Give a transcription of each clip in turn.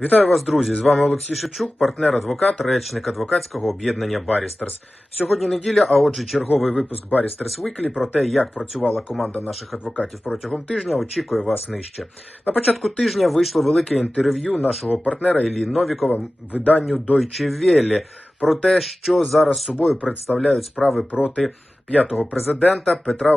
Вітаю вас, друзі! З вами Олексій Шевчук, партнер-адвокат, речник адвокатського об'єднання Барістерс. Сьогодні неділя, а отже, черговий випуск Барістерс Виклі про те, як працювала команда наших адвокатів протягом тижня, очікує вас нижче. На початку тижня вийшло велике інтерв'ю нашого партнера Іллі Новікова виданню Deutsche Welle про те, що зараз собою представляють справи проти п'ятого президента Петра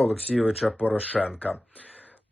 Олексійовича Порошенка.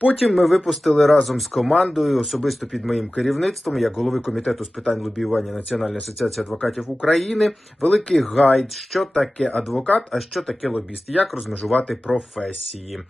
Потім ми випустили разом з командою, особисто під моїм керівництвом, як голови комітету з питань лобіювання Національної асоціації адвокатів України, великий гайд, що таке адвокат, а що таке лобіст, як розмежувати професії.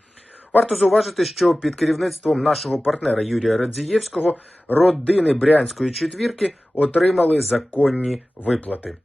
Варто зауважити, що під керівництвом нашого партнера Юрія Радзієвського родини Брянської четвірки отримали законні виплати.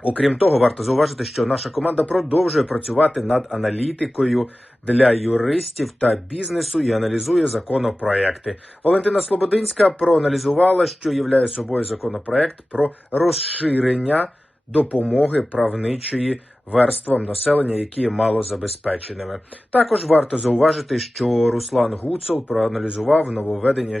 Окрім того, варто зауважити, що наша команда продовжує працювати над аналітикою для юристів та бізнесу і аналізує законопроекти. Валентина Слободинська проаналізувала, що являє собою законопроект про розширення допомоги правничої верствам населення, які є малозабезпеченими. Також варто зауважити, що Руслан Гуцул проаналізував нововведення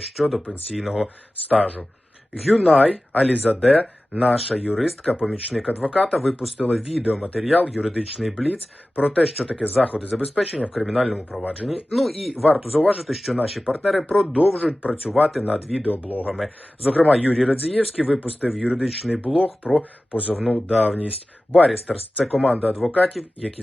щодо пенсійного стажу. Гюнай Алізаде, наша юристка, помічник адвоката, випустила відеоматеріал Юридичний бліц про те, що таке заходи забезпечення в кримінальному провадженні. Ну і варто зауважити, що наші партнери продовжують працювати над відеоблогами. Зокрема, Юрій Радзієвський випустив юридичний блог про позовну давність. Барістерс це команда адвокатів, які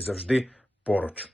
завжди поруч.